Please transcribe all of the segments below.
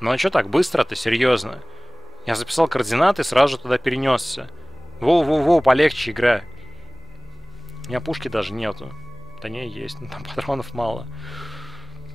Ну а что так быстро-то, серьезно? Я записал координаты и сразу же туда перенесся. Воу-воу-воу, полегче игра. У меня пушки даже нету. Да не, есть, но там патронов мало.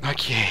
Окей.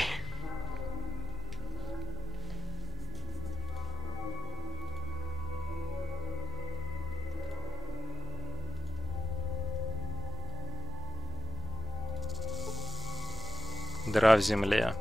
Дыра в земле.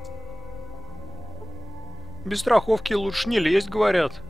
Без страховки лучше не лезть, говорят.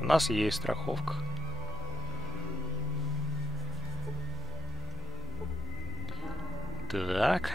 У нас есть страховка. Так.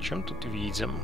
Чем тут видим?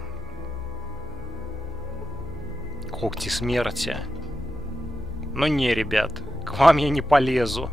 Когти смерти. Но не, ребят, к вам я не полезу.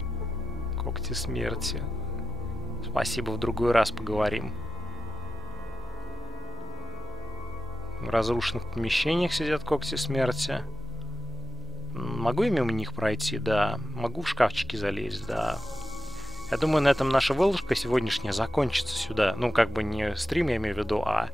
Когти смерти. Спасибо, в другой раз поговорим. В разрушенных помещениях сидят когти смерти. Могу я мимо них пройти? Да. Могу в шкафчики залезть? Да. Я думаю, на этом наша выложка сегодняшняя закончится сюда. Ну, как бы не стрим, я имею в виду, а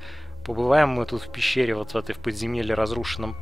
побываем мы тут в пещере, вот в этой в подземелье разрушенном.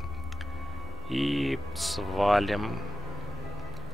И свалим.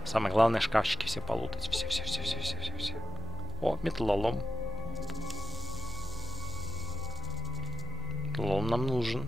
Самое главное, шкафчики все полутать. Все, все, все, все, все, все, все. О, металлолом. Лом нам нужен.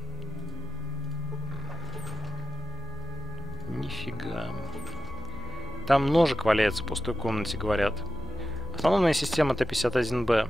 Нифига. Там ножик валяется в пустой комнате, говорят. Основная система Т-51Б.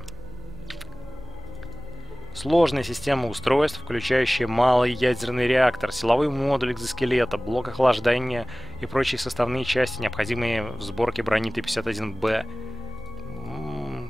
Сложная система устройств, включающая малый ядерный реактор, силовой модуль экзоскелета, блок охлаждения и прочие составные части, необходимые в сборке брони Т-51Б.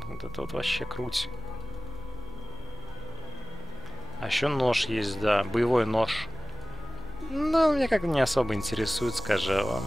Вот это вот вообще круть. А еще нож есть, да, боевой нож. Но меня как-то не особо интересует, скажу вам.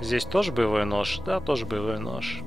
Здесь тоже боевой нож? Да, тоже боевой нож.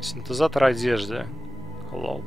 Синтезатор одежды. Лол.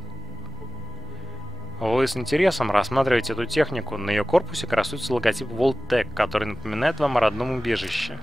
Вы с интересом рассматриваете эту технику. На ее корпусе красуется логотип Voltec, который напоминает вам о родном убежище.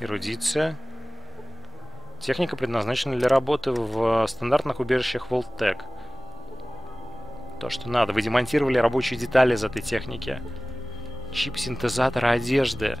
Эрудиция. Техника предназначена для работы в стандартных убежищах Voltec. То, что надо. Вы демонтировали рабочие детали из этой техники. Чип синтезатора одежды.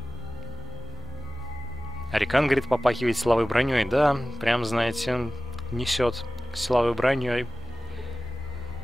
Арикан, говорит, попахивает силовой броней. Да, прям, знаете, несет силовой броней.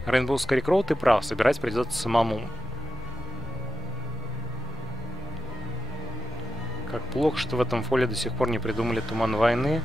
Рейнбоу Скарикроу, ты прав, собирать придется самому. Как плохо, что в этом фоле до сих пор не придумали Туман Войны.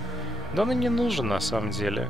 Да он и не нужен на самом деле.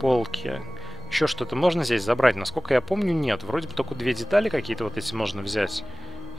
Полки. Еще что-то можно здесь забрать? Насколько я помню, нет. Вроде бы только две детали какие-то вот эти можно взять.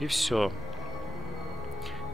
И все.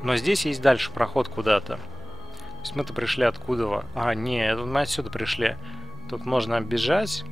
Но здесь есть дальше проход куда-то. То есть мы-то пришли откуда? А, не, мы отсюда пришли. Тут можно оббежать.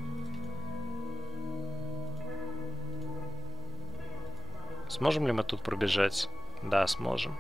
Сможем ли мы тут пробежать? Да, сможем.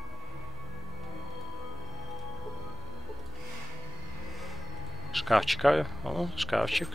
Шкафчик. А, о, шкафчик.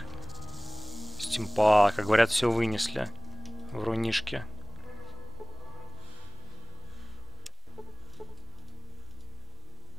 Стимпа, как говорят, все вынесли. В рунишке.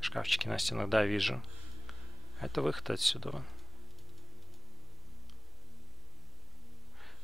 Шкафчики на стенах, да, вижу. Это выход отсюда.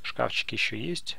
Шкафчики еще есть.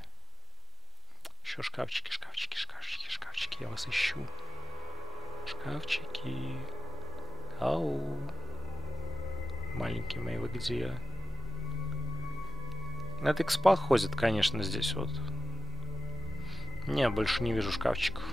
Еще шкафчики, шкафчики, шкафчики, шкафчики. Я вас ищу. Шкафчики. Ау. Маленькие мои, вы где? Над экспа ходит, конечно, здесь вот. Не, больше не вижу шкафчиков.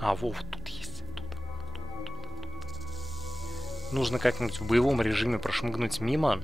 А, вов, тут есть. Тут, тут, тут. Нужно как-нибудь в боевом режиме прошмыгнуть мимо.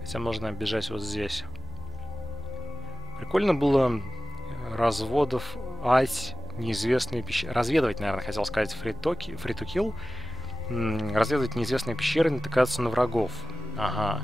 Хотя можно оббежать вот здесь. Прикольно было разводов ать неизвестные пещеры. Разведывать, наверное, хотел сказать фритоки, фритукил разведывать неизвестные пещеры, натыкаться на врагов. Ага.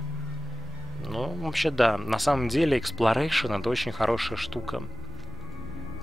Ну, вообще, да. На самом деле, exploration — это очень хорошая штука.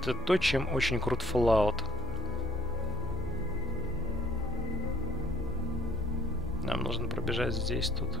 Это то, чем очень крут Fallout. Нам нужно пробежать здесь, тут.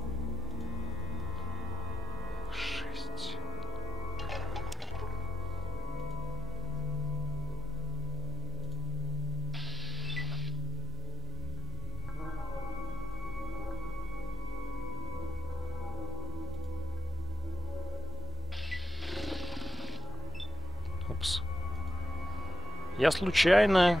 Я случайно...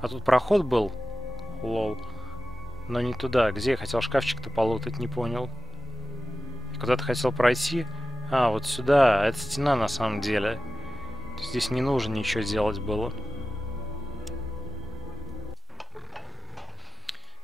А тут проход был? Лол. Но не туда. Где я хотел шкафчик-то полутать, не понял. Куда-то хотел пройти. А, вот сюда. Это стена на самом деле. Здесь не нужно ничего делать было.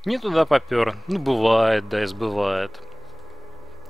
Не туда попер. Ну, бывает, да, избывает.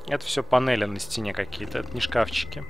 Это все панели на стене какие-то, это не шкафчики.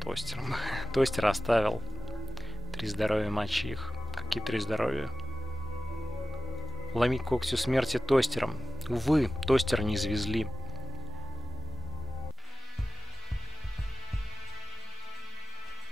Тостер. Тостер оставил. Три здоровья мочи их. Какие три здоровья? Ломить когтю смерти тостером. Увы, тостер не завезли.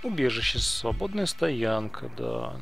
Убежище, свободная стоянка, да.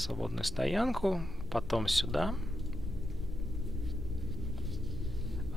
Свободную стоянку, потом сюда.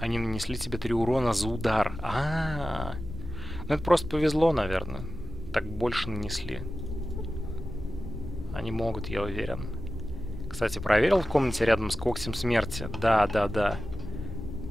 Они нанесли тебе три урона за удар. А, -а, -а. ну это просто повезло, наверное. Так больше нанесли. Они могут, я уверен. Кстати, проверил в комнате рядом с когтем смерти. Да, да, да.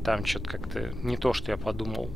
Там что-то как-то не то, что я подумал.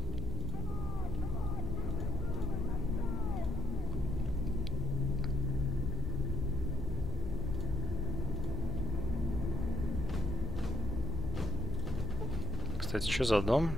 Кстати, что за дом?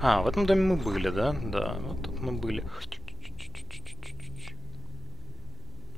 А, в этом доме мы были, да? Да, вот тут мы были.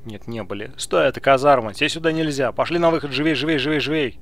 Нет, не были. Стой, это казарма. Тебе сюда нельзя. Пошли на выход. Живей, живей, живей, живей.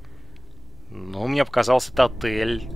Ну, мне показался это отель.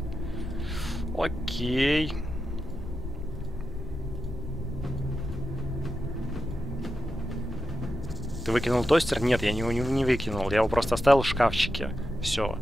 Окей. Ты выкинул тостер? Нет, я не, не, не выкинул. Я его просто оставил в шкафчике. Все.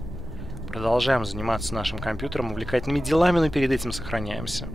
Продолжаем заниматься нашим компьютером, увлекательными делами, но перед этим сохраняемся.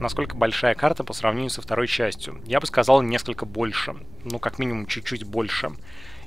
Насколько большая карта по сравнению со второй частью? Я бы сказал несколько больше. Ну, как минимум, чуть-чуть больше.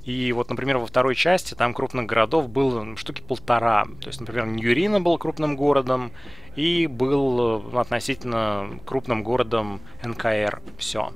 И вот, например, во второй части там крупных городов было штуки полтора. То есть, например, Ньюрина был крупным городом, и был э, относительно крупным городом НКР. Все.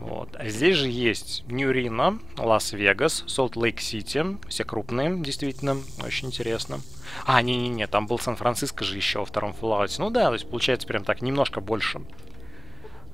Вот. А здесь же есть Нью-Рино, Лас-Вегас, Солт-Лейк-Сити. Все крупные, действительно. Очень интересно. А, не-не-не, там был Сан-Франциско же еще во втором Fallout. Ну да, то есть получается прям так немножко больше.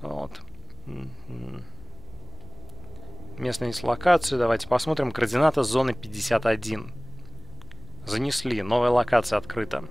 Вот. Местная дислокация. Давайте посмотрим. Координата зоны 51. Занесли. Новая локация открыта.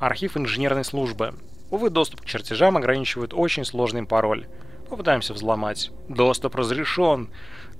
Архив инженерной службы. Увы, доступ к чертежам ограничивает очень сложный пароль. Попытаемся взломать. Доступ разрешен.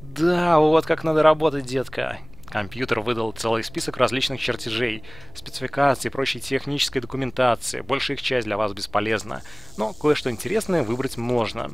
Да, вот как надо работать, детка. Компьютер выдал целый список различных чертежей, спецификаций и прочей технической документации. Большая их часть для вас бесполезна. Но кое-что интересное выбрать можно.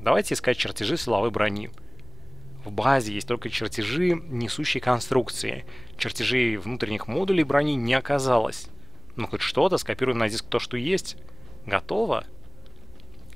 Давайте искать чертежи силовой брони. В базе есть только чертежи несущей конструкции. Чертежей внутренних модулей брони не оказалось. Ну хоть что-то, скопируем на диск то, что есть. Готово?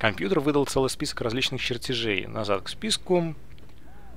Компьютер выдал целый список различных чертежей. Назад к списку.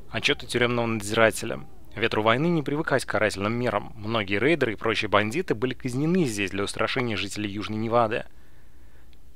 Отчеты тюремного надзирателя. Ветру войны не привыкать к карательным мерам. Многие рейдеры и прочие бандиты были казнены здесь для устрашения жителей Южной Невады.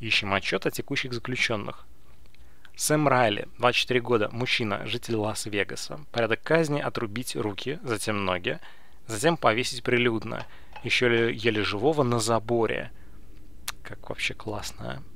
Ищем отчет о текущих заключенных. Сэм Райли, 24 года, мужчина, житель Лас-Вегаса. Порядок казни – отрубить руки, затем ноги, затем повесить прилюдно, еще еле живого на заборе. Как вообще классно, а?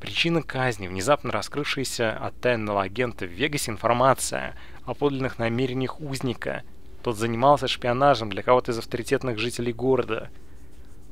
Причина казни – внезапно раскрывшаяся от тайного агента в Вегасе информация о подлинных намерениях узника. Тот занимался шпионажем для кого-то из авторитетных жителей города.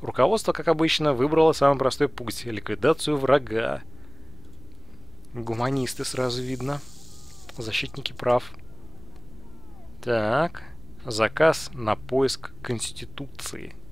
Руководство, как обычно, выбрало самый простой путь – ликвидацию врага. Гуманисты сразу видно. Защитники прав. Так, заказ на поиск Конституции –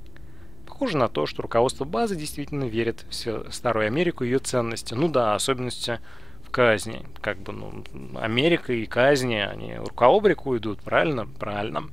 Похоже на то, что руководство базы действительно верит в Старую Америку и ее ценности. Ну да, особенности в казни. Как бы, ну, Америка и казни, они рука об руку идут, правильно? Правильно.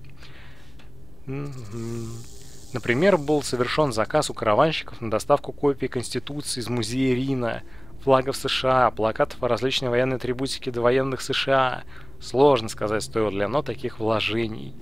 Например, был совершен заказ у караванщиков на доставку копий Конституции из музея Рина, флагов США, плакатов о различной военной атрибутике до военных США. Сложно сказать, стоило ли оно таких вложений.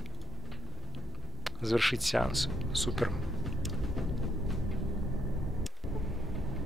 Завершить сеанс. Супер.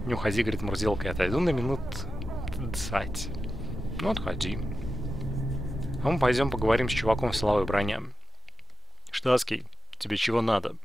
Не уходи, говорит Мурзилка, я отойду на минут 20. Ну, отходи. А мы пойдем поговорим с чуваком в силовой броне. Штатский, тебе чего надо?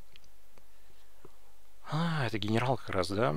А, это генерал как раз, да?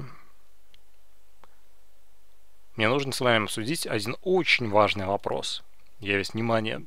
Мне нужно с вами обсудить один очень важный вопрос. Я весь внимание.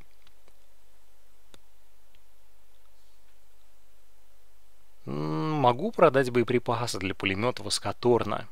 Могу продать боеприпасы для пулемета Воскоторна.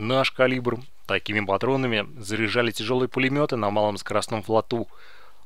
Наш калибр такими патронами заряжали тяжелые пулеметы на малом скоростном флоту.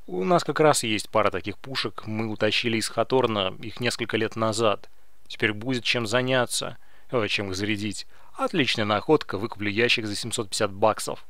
У нас как раз есть пара таких пушек, мы утащили из Хаторна их несколько лет назад. Теперь будет чем заняться, э, чем их зарядить. Отличная находка, выкуплю ящик за 750 баксов.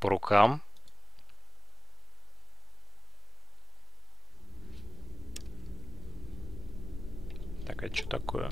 По рукам. Так, а что такое?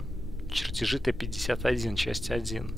Чертежи Т-51, часть 1.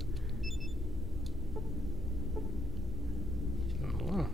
Ну,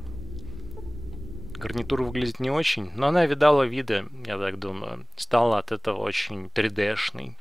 гарнитура выглядит не очень, но она видала виды, я так думаю. Стала от этого очень 3D-шной.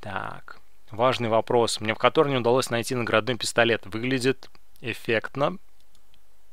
Так, важный вопрос. Мне в котором не удалось найти наградной пистолет. Выглядит эффектно.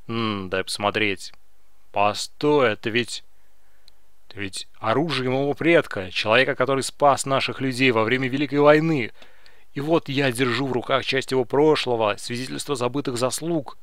Ммм, дай посмотреть. Постой, это ведь... Ведь оружие моего предка, человека, который спас наших людей во время Великой войны. И вот я держу в руках часть его прошлого, свидетельство забытых заслуг.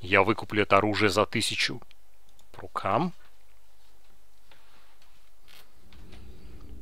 Я выкуплю это оружие за тысячу. По рукам.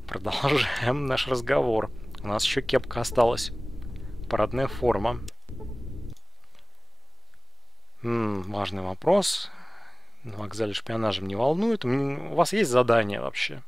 Продолжаем наш разговор. У нас еще кепка осталась. Парадная форма. М -м, важный вопрос на вокзале шпионажем не волнует. У вас есть задание вообще?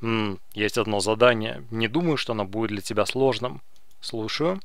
М есть одно задание. Не думаю, что оно будет для тебя сложным. Слушаю.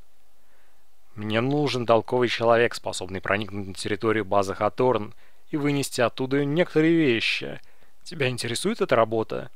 Мне нужен толковый человек, способный проникнуть на территорию базы Хаторн и вынести оттуда некоторые вещи. Тебя интересует эта работа?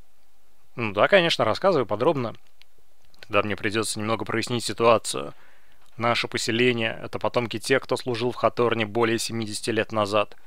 Ну да, конечно, рассказывай подробно. Тогда мне придется немного прояснить ситуацию. Наше поселение — это потомки тех, кто служил в Хаторне более 70 лет назад.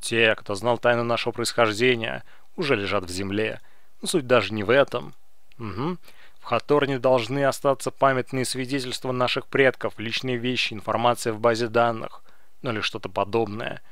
Те, кто знал тайну нашего происхождения, уже лежат в земле. Но суть даже не в этом. Угу. В Хаторне должны остаться памятные свидетельства наших предков, личные вещи, информация в базе данных, ну или что-то подобное.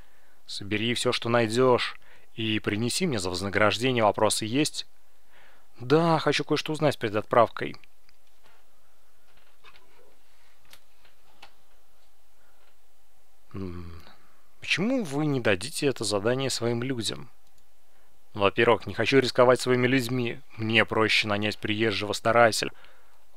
Собери все, что найдешь, и принеси мне за вознаграждение. Вопросы есть? Да, хочу кое-что узнать перед отправкой. Почему вы не дадите это задание своим людям? Во-первых, не хочу рисковать своими людьми. Мне проще нанять приезжего старателя.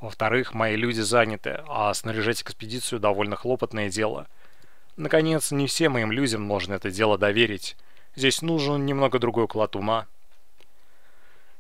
Во-вторых, мои люди заняты, а снаряжать экспедицию довольно хлопотное дело. Наконец, не всем моим людям можно это дело доверить. Здесь нужен немного другой уклад ума.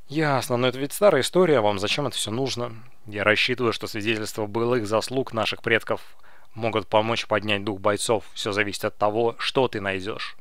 Ясно, но это ведь старая история, вам зачем это все нужно? Я рассчитываю, что свидетельство былых заслуг наших предков – могут помочь поднять дух бойцов. Все зависит от того, что ты найдешь.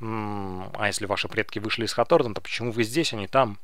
М -м, а если ваши предки вышли из Хаторна, то почему вы здесь, а не там?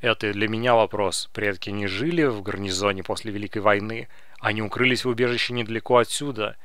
Это для меня вопрос. Предки не жили в гарнизоне после Великой войны. Они укрылись в убежище недалеко отсюда.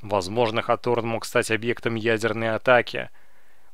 Возможно, Хаторн мог стать объектом ядерной атаки.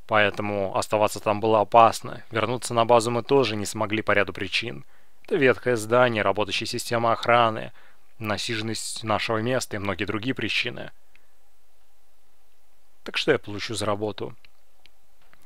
Поэтому оставаться там было опасно. Вернуться на базу мы тоже не смогли по ряду причин. Это ветхое здание, работающая система охраны – насиженность нашего места и многие другие причины. Так что я получу за работу?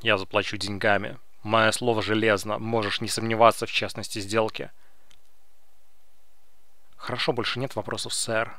Я заплачу деньгами. Мое слово железно, можешь не сомневаться в честности сделки. Хорошо, больше нет вопросов, сэр.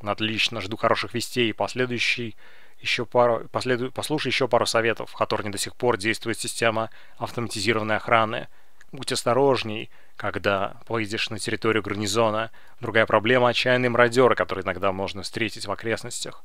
Отлично, жду хороших вестей. Последующий еще пару, последу, послушай еще пару советов, в которых до сих пор действует система автоматизированной охраны. Будь осторожней, когда поедешь на территорию гарнизона. Другая проблема – отчаянные мародеры, которые иногда можно встретить в окрестностях.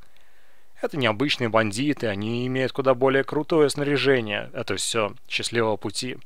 Это необычные бандиты, они имеют куда более крутое снаряжение. Это все счастливого пути.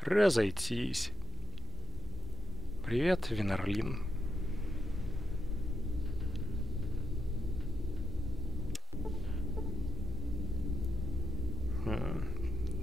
Разойтись. Привет, Винерлин.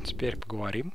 Теперь поговорим.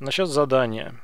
Насчет задания.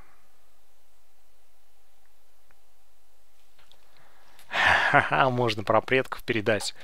Ха-ха, можно про предков передать.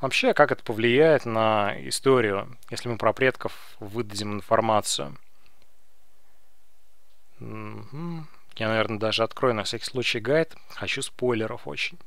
Вообще, как это повлияет на историю, если мы про предков выдадим информацию? Я, наверное, даже открою на всякий случай гайд. Хочу спойлеров очень.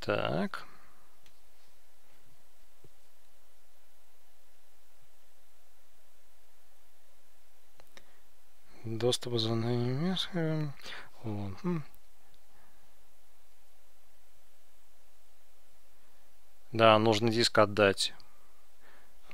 Так. Доступ за место. Вот. Да, нужно диск отдать.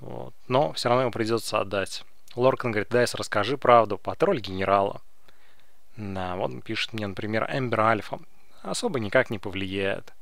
Вот. Но все равно ему придется отдать. Лоркан говорит, Дайс, расскажи правду. Патруль генерала. Да, вот он пишет мне, например, Эмбер Альфа. Особо никак не повлияет.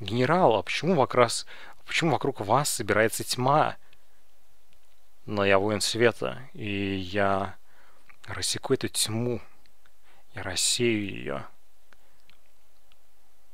Генерал, а почему вокруг, почему вокруг вас собирается тьма? Но я воин света, и я рассеку эту тьму. Я рассею ее.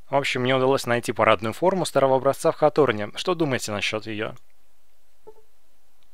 В общем, мне удалось найти парадную форму старого образца в Хаторне. Что думаете насчет ее?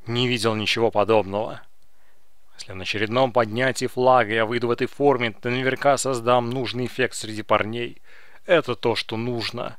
Не видел ничего подобного. Если на очередном поднятии флага я выйду в этой форме, то наверняка создам нужный эффект среди парней. Это то, что нужно.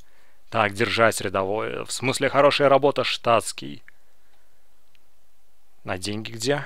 Так держать рядовое. В смысле, хорошая работа, штатский. На деньги где?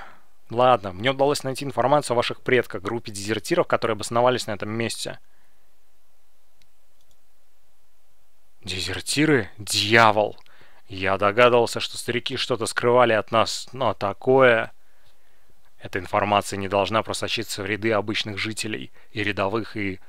Ладно, мне удалось найти информацию о ваших предках, группе дезертиров, которые обосновались на этом месте. Дезертиры? Дьявол! Я догадывался, что старики что-то скрывали от нас, но такое... Эта информация не должна просочиться в ряды обычных жителей и рядовых, и...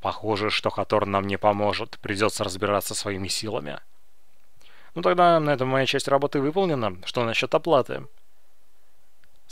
Похоже, что Хатор нам не поможет, придется разбираться своими силами. Ну тогда на этом моя часть работы выполнена. Что насчет оплаты?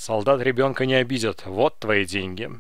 Солдат ребенка не обидят. Вот твои деньги.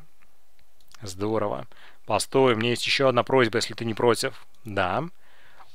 Здорово. Постой, мне есть еще одна просьба, если ты не против. Да.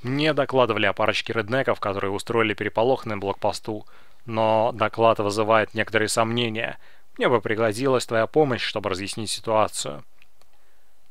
Мне докладывали о парочке реднеков, которые устроили переполох на блокпосту, но доклад вызывает некоторые сомнения. Мне бы пригодилась твоя помощь, чтобы разъяснить ситуацию.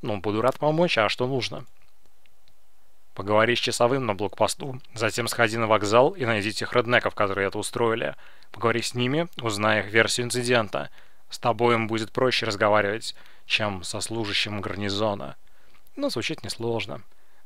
Ну, буду рад помочь, а что нужно? Поговори с часовым на блокпосту, затем сходи на вокзал и найди тех реднеков, которые это устроили. Поговори с ними, узнай их версию инцидента. С тобой им будет проще разговаривать, чем со служащим гарнизона. Но звучит несложно.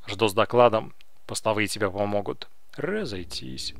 Жду с докладом. Постовые тебе помогут. Разойтись.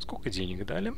Сколько денег дали?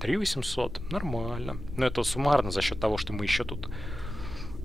3 800. Нормально. Но это суммарно за счет того, что мы еще тут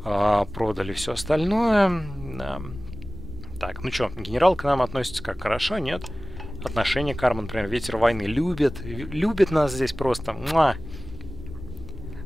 а, продали все остальное. Да. Так, ну что, генерал к нам относится как хорошо, нет? Отношение Кармен, например, ветер войны любит. Любит нас здесь просто. Муа!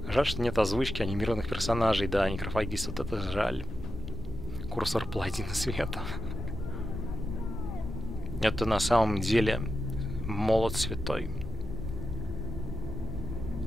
Жаль, что нет озвучки анимированных персонажей. Да, некрофагист, вот это жаль. Курсор паладина света. Это на самом деле молот святой.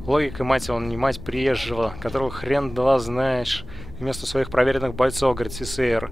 Логика, мать он не мать приезжего, которого хрен два знаешь, вместо своих проверенных бойцов, говорит СССР,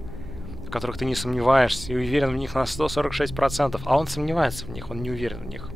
в которых ты не сомневаешься и уверен в них на 146%, а он сомневается в них, он не уверен в них.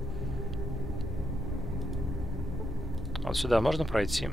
Вот сюда можно пройти?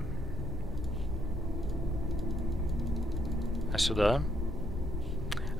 А сюда?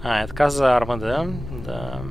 А, это казарма, да? Да.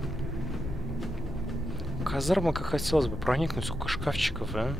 Казарма, как хотелось бы проникнуть, сколько шкафчиков, а?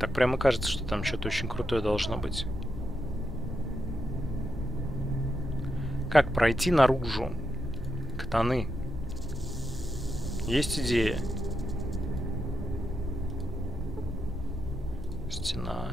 Так прямо кажется, что там что-то очень крутое должно быть. Как пройти наружу? Катаны. Есть идея. Стена.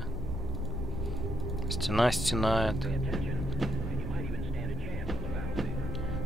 Стена стенает.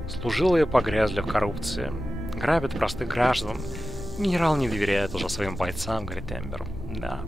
Служилые погрязли в коррупции. Грабят простых граждан. Генерал не доверяет уже своим бойцам, говорит Эмбер. Да.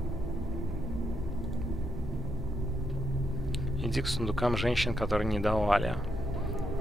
Иди к сундукам женщин, которые не давали.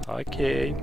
Окей.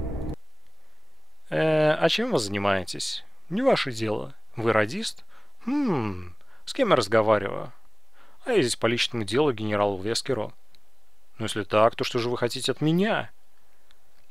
Э, а чем вы занимаетесь? Не ваше дело. Вы радист? Хм, с кем я разговариваю? А я здесь по личному делу генералу Вескеру. Ну, если так, то что же вы хотите от меня?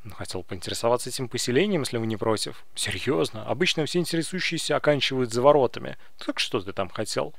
Ну, хотел поинтересоваться этим поселением, если вы не против. Серьезно? Обычно все интересующиеся оканчивают за воротами. Так что ты там хотел?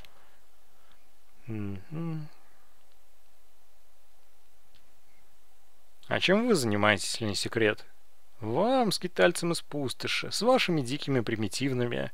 А чем вы занимаетесь, если не секрет? Вам, скитальцам из пустоши, с вашими дикими примитивными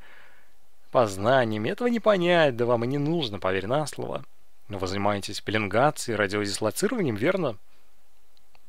познаниями, этого не понять, да вам и не нужно, поверь на слово. Но вы занимаетесь пеленгацией, радиодислоцированием, верно?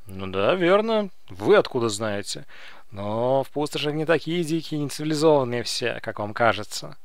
Ну да, верно. Вы откуда знаете? Но в пустошах не такие дикие, не цивилизованные все, как вам кажется.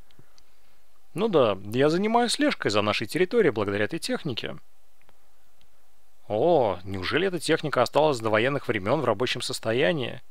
Ну да, я занимаюсь слежкой за нашей территорией благодаря этой технике. О, неужели эта техника осталась до военных времен в рабочем состоянии?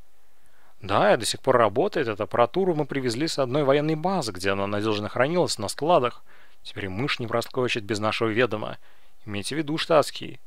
Да, и до сих пор работает. Эту аппаратуру мы привезли с одной военной базы, где она надежно хранилась на складах. Теперь мышь не проскочит без нашего ведома. Имейте в виду, штатский.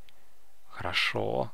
Хорошо.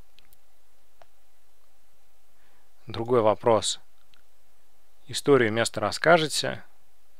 Другой вопрос. Историю места расскажете?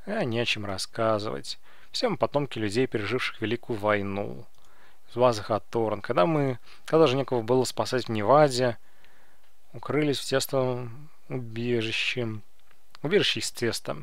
А не о чем рассказывать. Все мы потомки людей, переживших Великую войну. Звазах от Торн. Когда мы, когда же некого было спасать в Неваде, укрылись в тестовом убежище. Убежище из теста.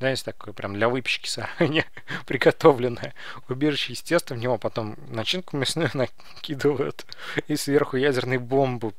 Да, есть такое прям для выпечки заранее приготовленное убежище из теста. В него потом начинку мясную накидывают и сверху ядерные бомбы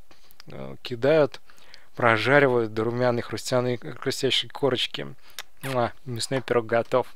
э, кидают, прожаривают до румяной хрустяной хрустящей корочки. Муа, мясной пирог готов.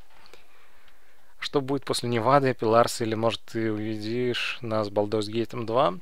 Что будет после Невады, Пиларса, или может ты увидишь нас Baldur's Gate 2?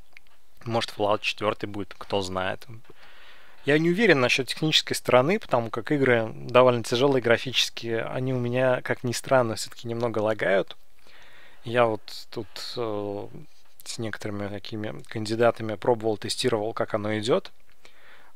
Может Fallout 4 будет, кто знает. Я не уверен насчет технической стороны, потому как игры довольно тяжелые графически. Они у меня, как ни странно, все-таки немного лагают. Я вот тут э, с некоторыми такими кандидатами пробовал, тестировал, как оно идет.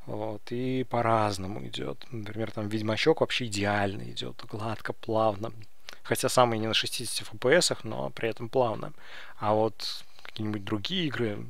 Вот, и по-разному идет. Например, там Ведьмачок вообще идеально идет, гладко, плавно. Хотя самый не на 60 FPS, но при этом плавно. А вот какие-нибудь другие игры,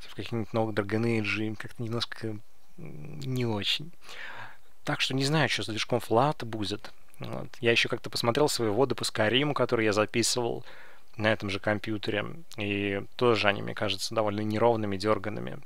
в каких-нибудь новых Dragon Age, как-то немножко не очень. Так что не знаю, что с движком Fallout будет. Вот. Я еще как-то посмотрел свои воды по Skyrim, которые я записывал на этом же компьютере. И тоже они, мне кажется, довольно неровными, дерганными.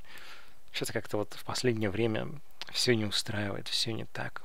Что-то как-то вот в последнее время все не устраивает, все не так.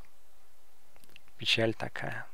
Печаль такая.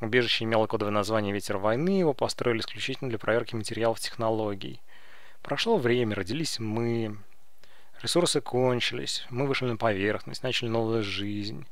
Убежище имело кодовое название «Ветер войны», его построили исключительно для проверки материалов технологий. Прошло время, родились мы, ресурсы кончились, мы вышли на поверхность, начали новую жизнь.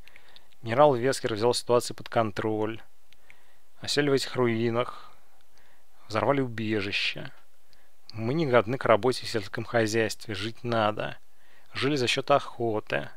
Генерал Вескер взял ситуацию под контроль. Осели в этих руинах, взорвали убежище. Мы не годны к работе в сельском хозяйстве, жить надо. Жили за счет охоты.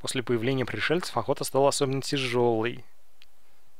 После появления пришельцев охота стала особенно тяжелой.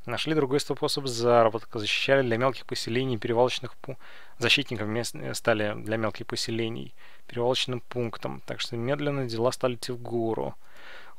Нашли другой способ заработка, защищали для мелких поселений перевалочных пунктов. Защитниками стали для мелких поселений перевалочным пунктом. Так что медленно дела стали идти в гору.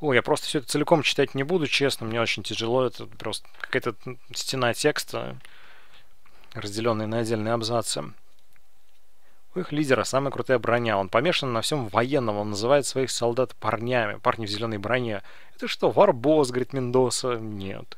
О, я просто все это целиком читать не буду, честно, мне очень тяжело. Это просто какая-то стена текста разделенные на отдельные абзацы. У их лидера самая крутая броня. Он помешан на всем военном. Он называет своих солдат парнями. Парни в зеленой броне. Это что, варбос, говорит Мендоса? Нет.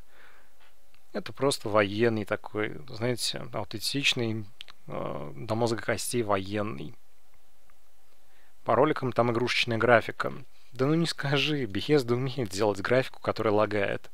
Это просто военный такой, знаете, аутентичный, э, до мозга костей военный. По роликам там игрушечная графика. Да ну не скажи, Bethesda умеет делать графику, которая лагает.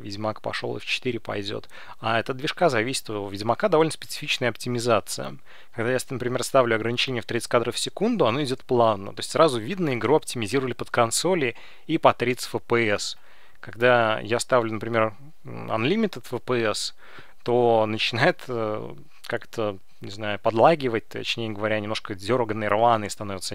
Ведьмак пошел, F4 пойдет. А от движка зависит. У Ведьмака довольно специфичная оптимизация. Когда я, например, ставлю ограничение в 30 кадров в секунду, оно идет плавно. То есть сразу видно, игру оптимизировали под консоли и по 30 FPS. Когда я ставлю, например, Unlimited FPS, то начинает э, как-то, не знаю, подлагивать, точнее говоря, немножко дерганной, рваной становится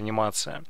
анимация.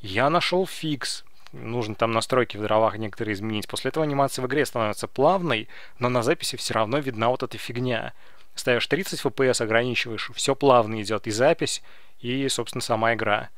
Я нашел фикс нужно там настройки в дровах некоторые изменить. После этого анимация в игре становится плавной, но на записи все равно видна вот эта фигня. Ставишь 30 FPS, ограничиваешь, все плавно идет, и запись, и, собственно, сама игра.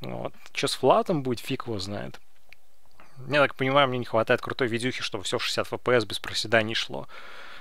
Вот. Что с флатом будет, фиг его знает. Я так понимаю, мне не хватает крутой видюхи, чтобы все в 60 FPS без проседаний шло.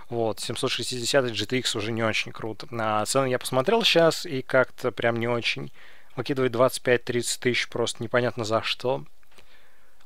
Вот, 760 GTX уже не очень круто. А цены я посмотрел сейчас, и как-то прям не очень. Выкидывает 25-30 тысяч просто непонятно за что.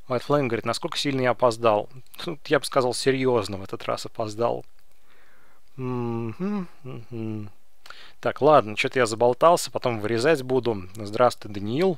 White Flame говорит, насколько сильно я опоздал. Тут я бы сказал, серьезно в этот раз опоздал. Так, ладно, что-то я заболтался, потом вырезать буду. Здравствуй, Даниил.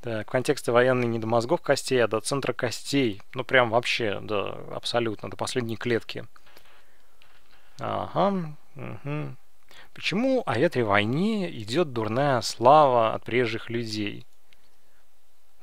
Так, в контексте военной не до мозгов костей, а до центра костей. Ну, прям вообще, да, абсолютно, до последней клетки. Ага, угу. Почему о этой войне идет дурная слава от прежних людей?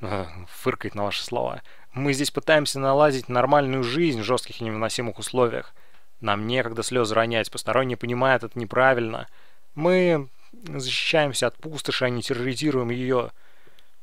Фыркает на ваши слова. Мы здесь пытаемся наладить нормальную жизнь в жестких и невыносимых условиях. Нам некогда слезы ронять, посторонний понимает это неправильно. Мы защищаемся от пустоши, а не терроризируем ее.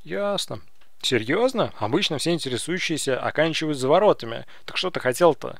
Ясно. Серьезно? Обычно все интересующиеся оканчивают за воротами. Так что ты хотел-то?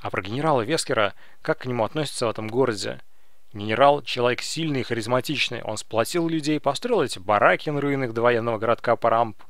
А про генерала Вескера, как к нему относятся в этом городе? Генерал — человек сильный и харизматичный. Он сплотил людей, построил эти бараки на руинах до военного городка Парамп.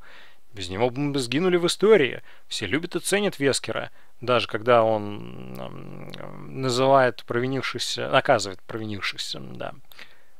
Без него бы мы сгинули в истории. Все любят и ценят Вескера, даже когда он называет провинившихся, наказывает провинившихся, да.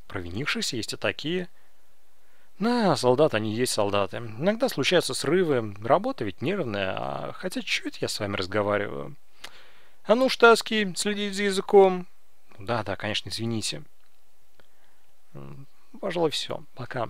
Провинившихся есть и такие. На, солдаты, они есть солдаты. Иногда случаются срывы, работа ведь нервная, а хотя чуть я с вами разговариваю. А ну, Штаски, следить за языком. Да, да, конечно, извините. Пожалуй, все. Пока.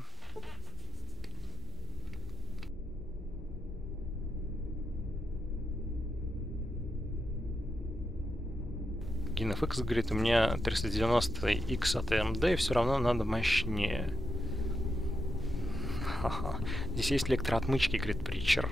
GeneFX говорит, у меня 390X от AMD, и все равно надо мощнее. Ха-ха. Здесь есть электроотмычки, говорит Притчер.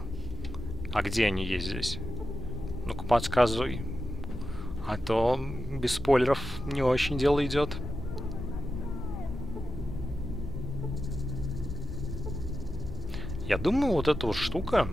А где они есть здесь? Ну-ка, подсказывай. А то без спойлеров не очень дело идет. Я думаю, вот эта вот штука...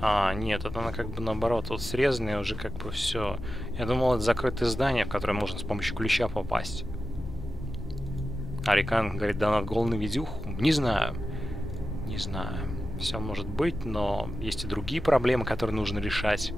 А, нет, это она как бы наоборот, вот срезанная уже как бы все. Я думал, это закрытое здание, в которое можно с помощью ключа попасть. Арикан говорит, да над гол на видюху. Не знаю. Не знаю. Все может быть, но есть и другие проблемы, которые нужно решать.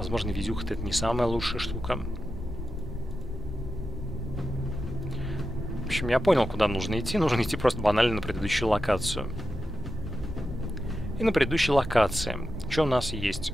Возможно, видюха это не самая лучшая штука. В общем, я понял, куда нужно идти. Нужно идти просто банально на предыдущую локацию. И на предыдущей локации. Что у нас есть?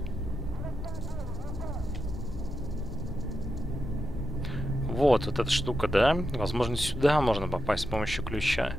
Вот, вот эта штука, да? Возможно, сюда можно попасть с помощью ключа.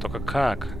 Только как?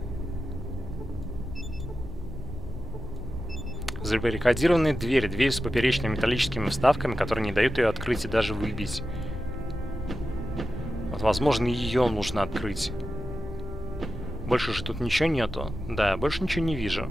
Забаррикадированная дверь. Дверь с поперечными металлическими вставками, которые не дают ее открыть и даже выбить. Вот, возможно, ее нужно открыть. Больше же тут ничего нету. Да, больше ничего не вижу.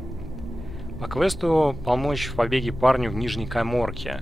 По квесту помочь в побеге парню в нижней коморке.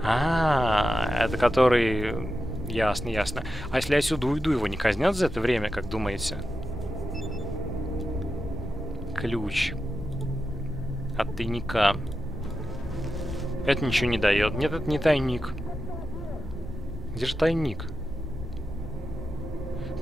А, -а, -а это который... Ясно, ясно. А если я отсюда уйду, его не казнят за это время, как думаете? Ключ от тайника. Это ничего не дает. Нет, это не тайник. Где же тайник?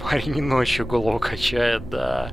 Парень ночью голову качает, да.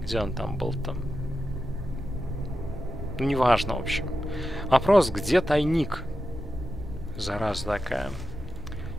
Где он там был там? Ну, неважно, в общем. Вопрос, где тайник? Зараза такая.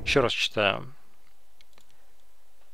Еще раз читаю.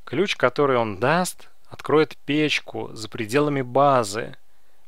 Ключ, который он даст, откроет печку за пределами базы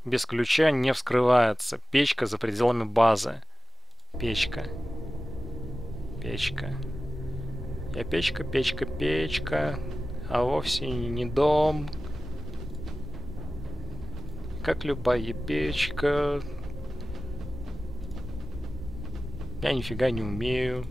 без ключа не вскрывается. Печка за пределами базы. Печка. Печка. Я печка, печка, печка. А вовсе не дом. Как любая печка. Я нифига не умею.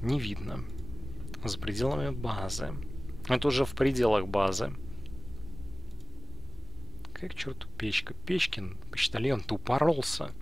Не видно. За пределами базы. Это уже в пределах базы. Как черту печка? Печкин, почтальон-то упоролся.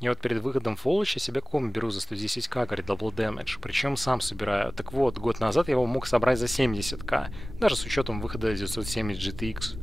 Я вот перед выходом Фоллоча себе ком беру за 110к, говорит, Double Damage. Причем сам собираю. Так вот, год назад я его мог собрать за 70к. Даже с учетом выхода 970 GTX.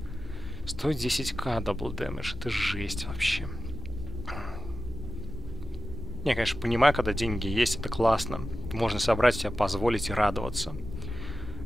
110к Double Damage. Это жесть вообще. Я, конечно, понимаю, когда деньги есть, это классно. Можно собрать себе, позволить и радоваться.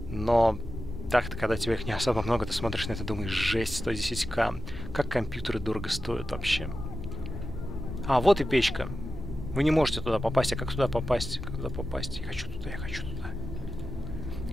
Но так-то, когда тебя их не особо много, ты смотришь на это думаешь, жесть, 110к. Как компьютеры дорого стоят вообще. А, вот и печка. Вы не можете туда попасть. А как туда попасть? Как туда попасть? Я хочу туда, я хочу туда.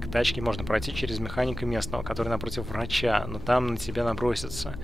К тачке можно пройти через механика местного, который напротив врача, но там на тебя набросятся.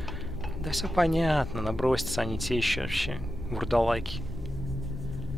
Да все понятно, набросятся они те еще вообще. Вурдалайки.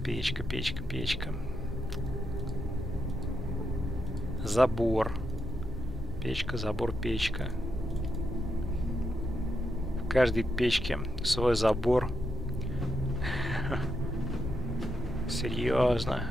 Печка, печка, печка. Забор. Печка, забор, печка. В каждой печке свой забор. Серьезно.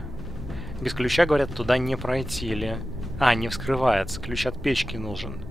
Без ключа, говорят, туда не пройти или... А, не вскрывается. Ключ от печки нужен.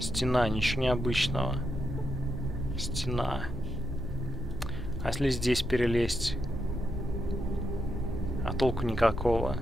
Стена, ничего необычного. Стена. А если здесь перелезть? А толку никакого.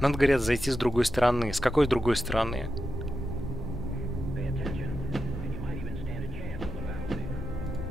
Надо, говорят, зайти с другой стороны. С какой другой стороны?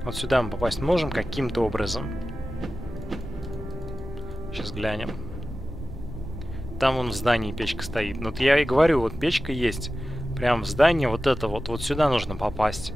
Вот сюда мы попасть можем каким-то образом. Сейчас глянем. Там вон в здании печка стоит. Вот я и говорю, вот печка есть. Прям в здании вот это вот. Вот сюда нужно попасть.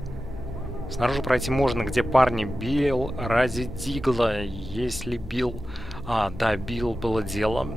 Снаружи пройти можно, где парни бил ради Дигла. Если бил... А, да, бил было дело.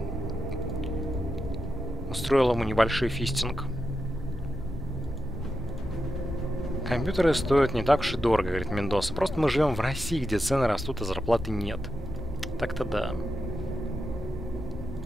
Устроил ему небольшой фистинг. Компьютеры стоят не так уж и дорого, говорит Мендоса. Просто мы живем в России, где цены растут, а зарплаты нет. Так-то да.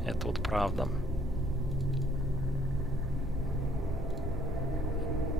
Это вот правда.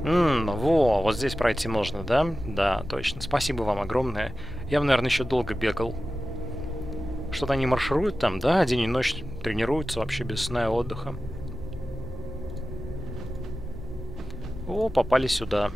Ммм, во, вот здесь пройти можно, да? Да, точно. Спасибо вам огромное. Я наверное, еще долго бегал. Что-то они маршируют там, да? День и ночь тренируются вообще без сна и отдыха. О, попали сюда.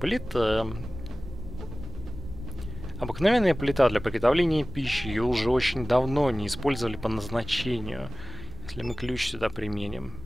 Плита. Обыкновенная плита для приготовления пищи. Ее уже очень давно не использовали по назначению. Если мы ключ сюда применим.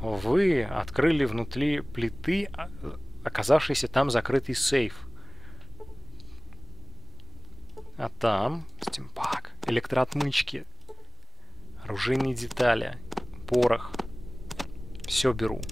Вы открыли внутри плиты а, оказавшийся там закрытый сейф. А там стимпак, электроотмычки, оружейные детали, порох. Все беру.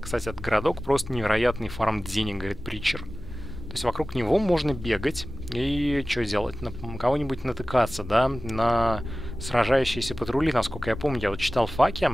Кстати, этот городок просто невероятный фарм денег, говорит Притчер. То есть вокруг него можно бегать и что делать? На кого-нибудь натыкаться, да, на сражающиеся патрули, насколько я помню. Я вот читал факи,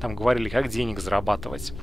там говорили, как денег зарабатывать.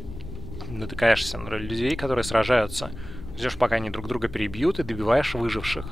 Натыкаешься на людей, которые сражаются. Ждешь, пока они друг друга перебьют, и добиваешь выживших.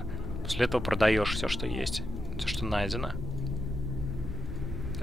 После этого продаешь все, что есть. Все, что найдено.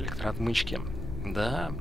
Электроотмычки. Да.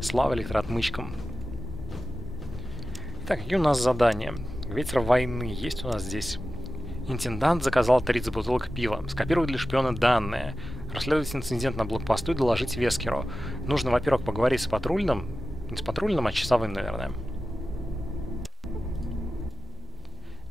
Слава электроотмычкам. Так, какие у нас задания? Ветер войны есть у нас здесь. Интендант заказал 30 бутылок пива. Скопировать для шпиона данные. Расследовать инцидент на блокпосту и доложить Вескеру. Нужно, во-первых, поговорить с патрульным. Не с патрульным, а часовым, наверное.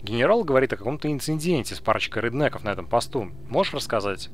Генерал говорит о каком-то инциденте с парочкой реднеков на этом посту. Можешь рассказать?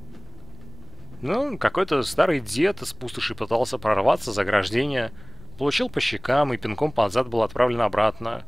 Ну, какой-то старый дед из пустоши пытался прорваться за ограждение. Получил по щекам и пинком под зад был отправлен обратно.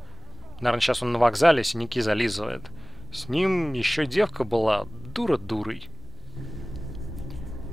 Наверное, сейчас он на вокзале синяки зализывает. С ним еще девка была, дура дурой.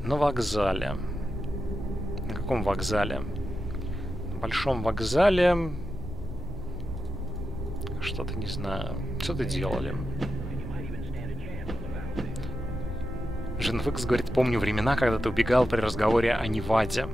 На вокзале. На каком вокзале? На большом вокзале... Что-то не знаю. Что-то делали. Женфикс говорит, помню времена, когда ты убегал при разговоре о Неваде.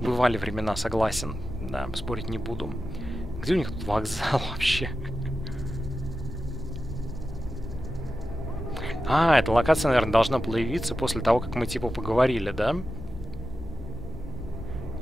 Бывали времена, согласен. Да, спорить не буду. Где у них тут вокзал вообще? А, эта локация, наверное, должна появиться после того, как мы типа поговорили, да?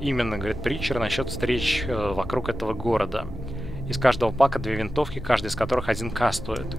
Именно, говорит Притчер, насчет встреч э, вокруг этого города. Из каждого пака две винтовки, каждый из которых один к стоит.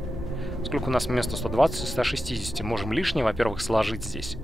Сколько у нас вместо 120 160? Можем лишнее, во-первых, сложить здесь.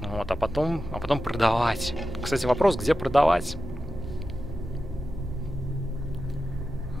Вот, а потом, а потом продавать. Кстати, вопрос, где продавать?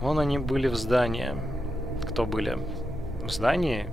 Вон они были в здании. Кто были? В здании?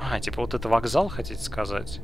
А, типа вот это вокзал, хотите сказать?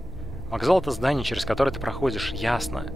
Вокзал это здание, через которое ты проходишь, ясно.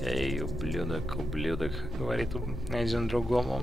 Эй, ублюдок, ублюдок, говорит один другому.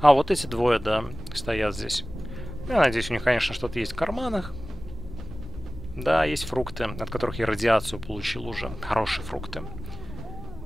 А, вот эти двое, да, стоят здесь. Я надеюсь, у них, конечно, что-то есть в карманах. Да, есть фрукты, от которых я радиацию получил уже. Хорошие фрукты.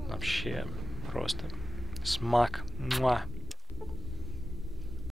Вообще, просто. Смак. Муа.